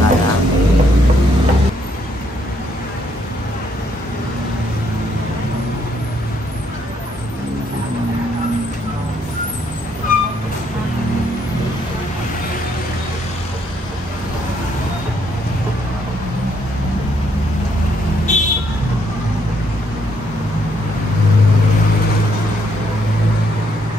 哪啊。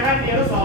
看你的手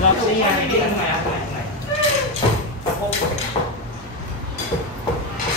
เราต้องยังไงที่ทำไมสะโพก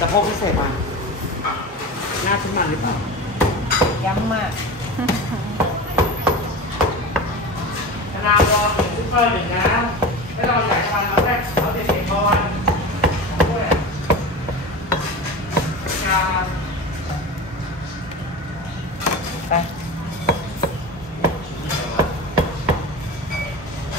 สะพกพิเศษมาหน้าขึ้นมาหรือเปล่ายั้งมากธนารอถึงงซุปเปอร์หนึ่งนะ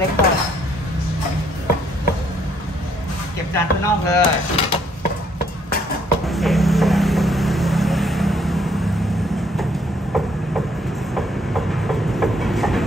เล็กกว่าเก็บจานข้างนอกเลย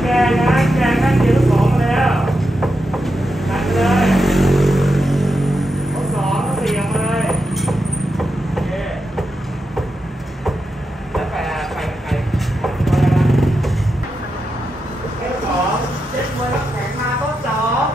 แกนะแกนั่งเกี่ยวของมาแล้วตัดเลยเขาสองเขาสี่ออกมาเลยโอเค แล้วแต่ใครใคร เอ้สอง เจ็ดมวยรับแขกมาโต๊ะสอง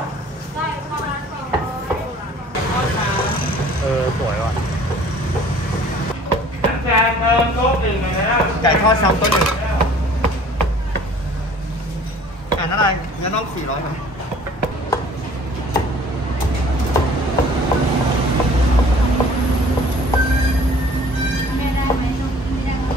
เออ สวยว่ะ นักแก เติมโต๊ะหนึ่งหน่อยนะไก่ทอดซ้ำโต๊ะหนึ่งอ่านอะไรเนื้อน่องสี่ร้อยครับ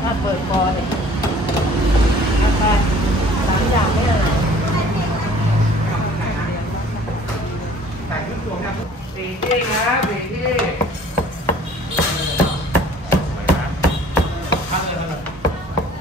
ถ้าเปิดคอเนี่ย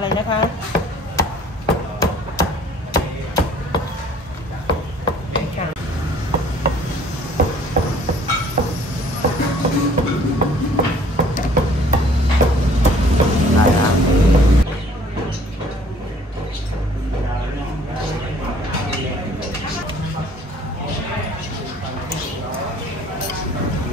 อะไรนะคะ ได้นะ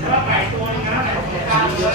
แล้วไก่ตัวนึงนะไก่ตัวกลางเลย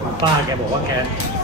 คุณ ป้าแกบอกว่าแก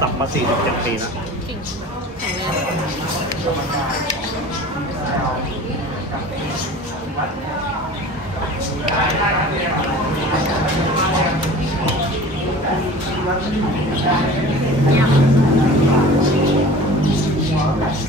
สับมาสี่สิบเจ็ดปีแล้วน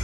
่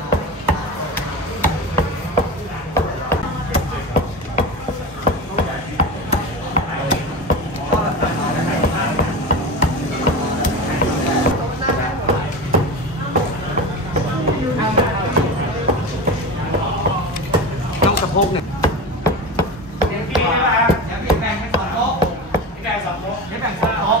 ไก่สองโต๊ะเดี๋ยวแบ่งสองโต๊ะ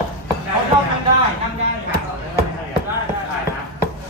เขาชอบนั่งได้นั่งได้ได้ได้ได้นะ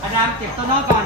อาจารย์เก็บตัวนอกก่อน